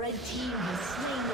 Red team has slain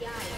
Shut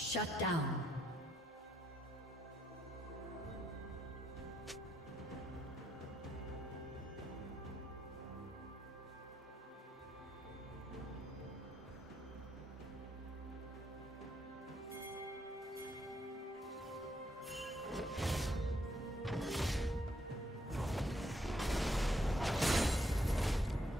Shut down.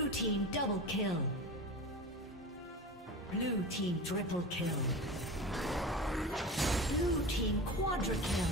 Blue team double kill. Blue team triple kill. Blue team quadra kill.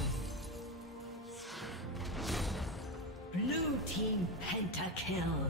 Blue team pentakill.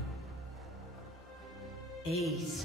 Ace.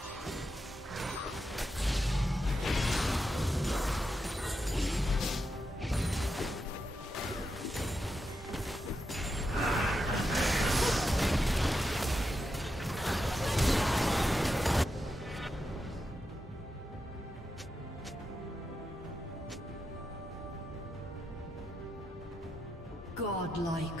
Godlike.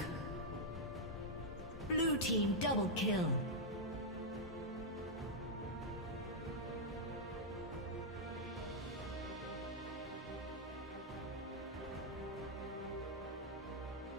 Blue team double kill.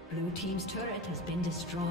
Blue team's turret has been destroyed.